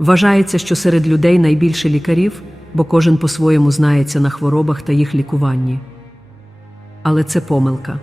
Вважається, що серед людей найбільше лікарів, бо кожен по-своєму знається на хворобах та їх лікуванні. Але це помилка.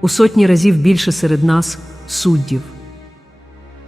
У сотні разів більше серед нас суддів,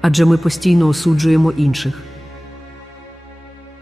адже ми постійно осуджуємо інших.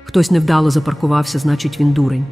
Хтось невдало запаркувався, значить він дурень.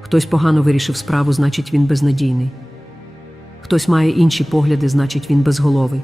Хтось погано вирішив справу, значить він безнадійний. Хтось має інші погляди, значить він безголовий.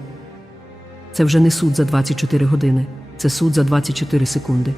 Це вже не суд за 24 години, це суд за 24 секунди.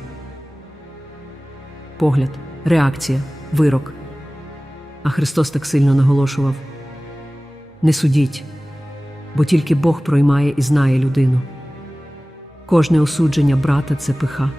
Погляд, реакція, вирок. А Христос так сильно наголошував: не судіть, бо тільки Бог проймає і знає людину. Кожне осудження брата це пиха,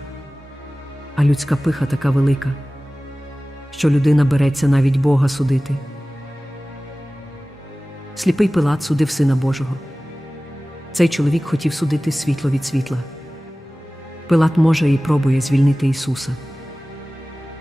а людська пиха така велика, що людина береться навіть Бога судити. Сліпий Пилат судив Сина Божого. Цей чоловік хотів судити світло від світла. Пилат може і пробує звільнити Ісуса,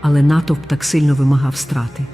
але натовп так сильно вимагав страти.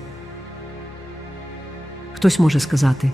Хтось може сказати: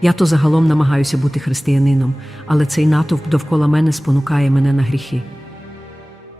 я то загалом намагаюся бути християнином, але цей натовп довкола мене спонукає мене на гріхи.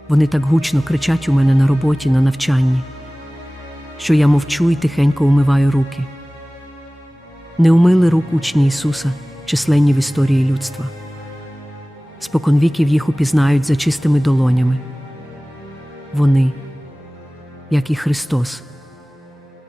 Вони так гучно кричать у мене на роботі, на навчанні, що я мовчу і тихенько умиваю руки. Не умили рук учні Ісуса, численні в історії людства. Споконвіків їх упізнають за чистими долонями. Вони, як і Христос,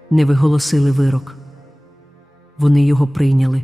не виголосили вирок. Вони його прийняли.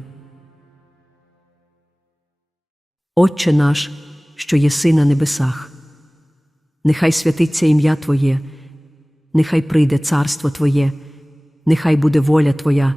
Отче наш, що єси на небесах, нехай святиться ім'я Твоє, нехай прийде царство Твоє, нехай буде воля Твоя,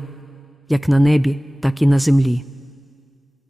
як на небі, так і на землі.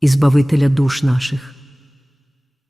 і Збавителя душ наших.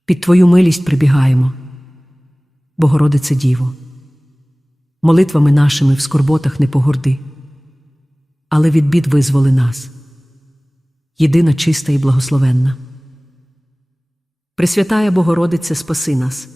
Під Твою милість прибігаємо, Богородице Діво, молитвами нашими в скорботах не погорди, але від бід визволи нас, єдина чиста і благословенна. Пресвятая Богородице, спаси нас.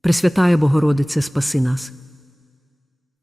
Пресвятая Богородице, спаси нас.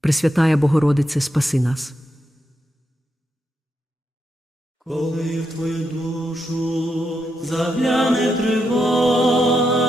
Пресвятая Богородице, спаси нас. Коли в твою душу загляне тривога,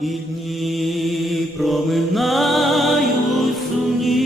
і дні проминають сумні,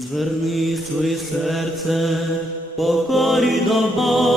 зверни своє серце покорі до Бога,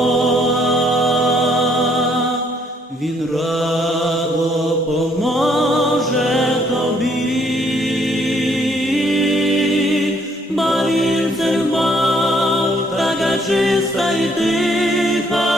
і тиха,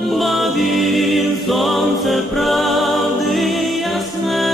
бо він сонце правди ясне,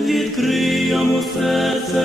відкрий йому серце,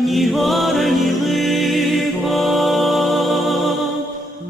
ні горе, ні лихо,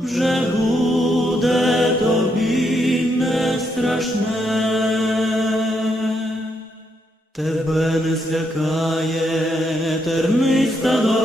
вже буде тобі не страшне. Тебе не злякає терниста дорога,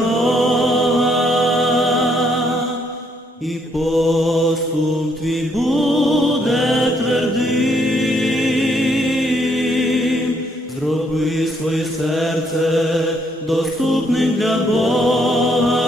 Своє серце доступним для Бога.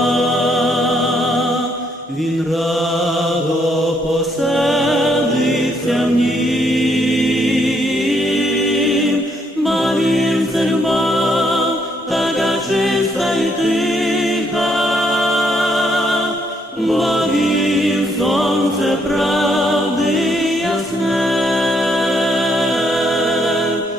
Він радо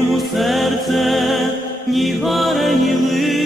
йому серце, ні горе, ні лихо,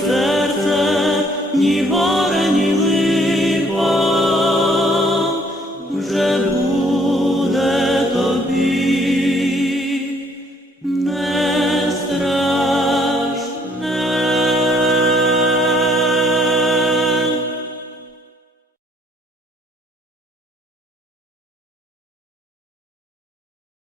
серце, ні горе, ні лихо.